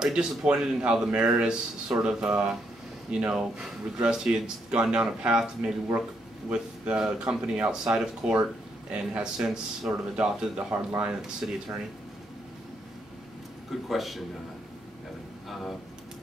Are you disappointed in how the mayor has sort of, uh, you know, regressed? He had gone down a path to maybe work with the company outside of court and has since sort of adopted the hard line of the city attorney. Good question, uh, Evan. Uh,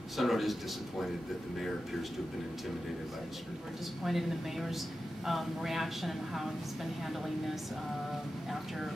Sunroad is disappointed that the mayor appears to have been intimidated by Mr. We're disappointed in the mayor's um, reaction and how he's been handling this um, after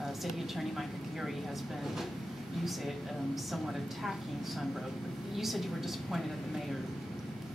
uh, City Attorney Michael Aguirre has been, you said, um, somewhat attacking Sunroad. You said you were disappointed at the mayor.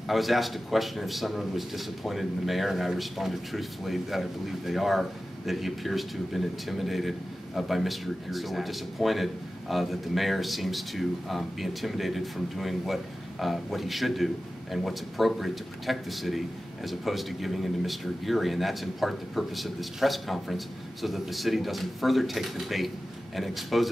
I was asked a question if Sunroad was disappointed in the mayor, and I responded truthfully that I believe they are, that he appears to have been intimidated uh, by Mr. Aguirre. So we're disappointed uh, that the mayor seems to um, be intimidated from doing what, uh, what he should do and what's appropriate to protect the city as opposed to giving in to Mr. Aguirre. And that's in part the purpose of this press conference, so that the city doesn't further take the bait and expose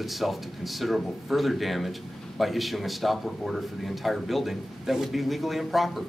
itself to considerable further damage by issuing a stop work order for the entire building that would be legally improper.